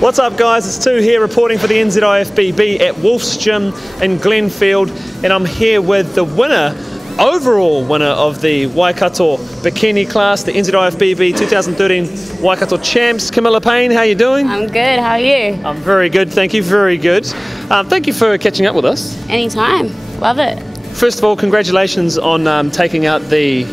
What's up, guys? It's Two here reporting for the NZIFBB at Wolf's Gym in Glenfield, and I'm here with the winner, overall winner of the Waikato bikini class, the NZIFBB 2013 Waikato Champs. Camilla Payne, how you doing? I'm good. How are you? I'm very good, thank you. Very good. Um, thank you for catching up with us. Anytime. Love it. First of all, congratulations on um, taking out the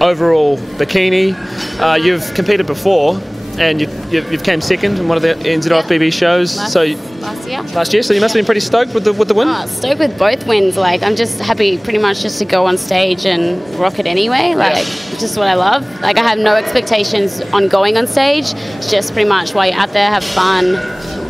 overall bikini. Uh, you've competed before, and you, you, you've came second in one of the NZIFBB shows. Last, so last year. last year, so you must have been pretty stoked with the with the win. Oh, stoked with both wins. Like I'm just happy, pretty much just to go on stage and rock it anyway. Like just what I love. Like I have no expectations on going on stage. It's just pretty much while you're out there, have fun,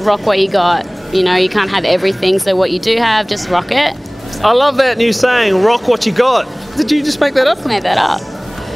rock what you got. You know, you can't have everything, so what you do have, just rock it. I love that new saying, "Rock what you got." Did you just make that up? Made that up.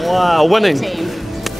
Wow, winning,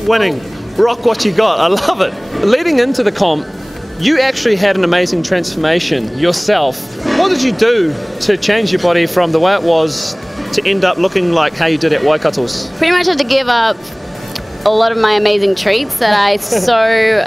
winning. Rock what you got. I love it. Leading into the comp, you actually had an amazing transformation yourself. What did you do to change your body from the way it was to end up looking like how you did at Waikato's? Pretty much had to give up a lot of my amazing treats that I so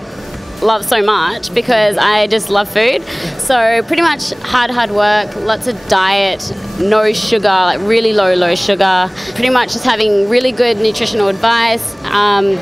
love so much because I just love food. So pretty much hard, hard work, lots of diet, no sugar, like really low, low sugar. Pretty much just having really good nutritional advice, um,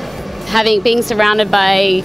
having being surrounded by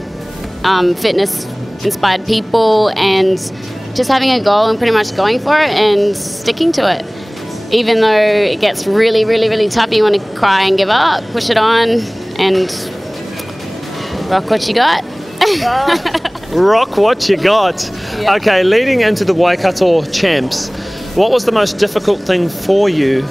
um, fitness inspired people, and just having a goal and pretty much going for it and sticking to it. Even though it gets really, really, really tough, you want to cry and give up, push it on, and rock what you got. Rock what you got. Yeah. Okay, leading into the Waikato Champs, what was the most difficult thing for you?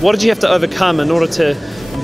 What did you have to overcome in order to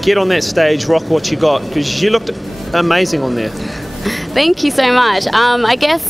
get on that stage, rock what you got? Because you looked amazing on there. Thank you so much. Um, I guess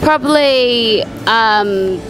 probably um,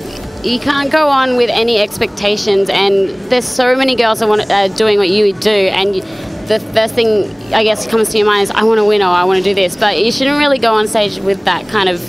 you can't go on with any expectations, and there's so many girls that uh, doing what you do, and the first thing I guess comes to your mind is I want to win or I want to do this, but you shouldn't really go on stage with that kind of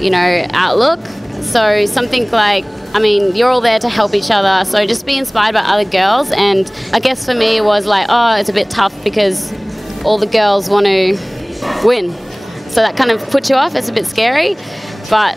you know outlook. So something like I mean, you're all there to help each other, so just be inspired by other girls. And I guess for me, it was like, oh, it's a bit tough because all the girls want to win. So that kind of puts you off. It's a bit scary, but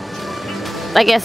I guess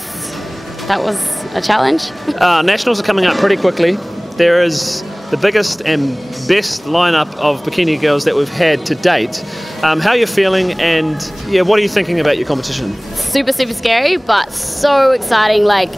that was a challenge. Uh, nationals are coming up pretty quickly. There is the biggest and best lineup of bikini girls that we've had to date. Um, how are you feeling, and yeah, what are you thinking about your competition? super super scary but so exciting like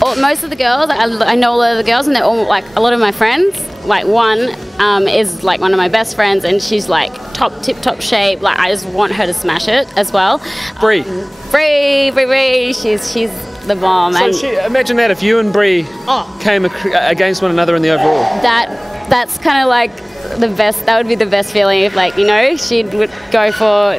all, most of the girls I, I know a lot of the girls and they're all like a lot of my friends like one um, is like one of my best friends and she's like top tip top shape like i just want her to smash it as well Brie. Brie, Brie, Brie, she's she's the bomb So and she, imagine that if you and Brie Oh. came ac- uh, against one another in the overall. that that's kind of like the best that would be the best feeling if like you know she would go for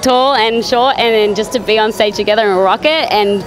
tall and short and then just to be on stage together and rock it and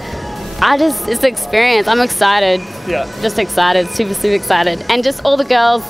i just it's the experience i'm excited Yeah. just excited super super excited and just all the girls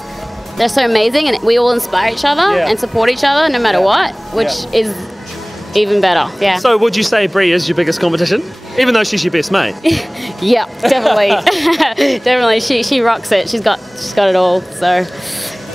they're so amazing and we all inspire each other Yeah. and support each other no matter Yeah. what which Yeah. is even better yeah So would you say Brie is your biggest competition, even though she's your best mate? yeah definitely definitely she she rocks it she's got she's got it all so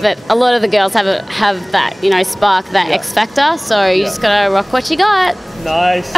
but a lot of the girls have a, have that you know spark that Yeah. X factor so you Yeah. just gotta rock what you got Nice.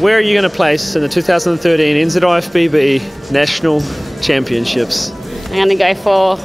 Where are you going to place in the 2013 NZIFBB National Championships? I'm gonna go for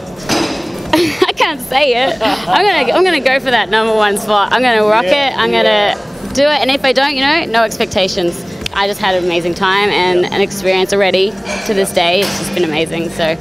I can't say it I'm gonna I'm gonna go for that number one spot I'm gonna rock Yeah, it I'm yeah. gonna do it and if I don't you know no expectations I just had an amazing time and an experience already to this day it's just been amazing so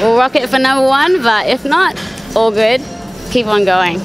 we'll rock it for number one but if not all good keep on going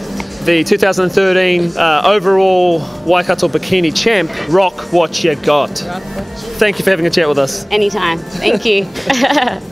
The 2013 uh, overall Waikato Bikini Champ, rock what you got. Thank you for having a chat with us. Anytime. Thank you.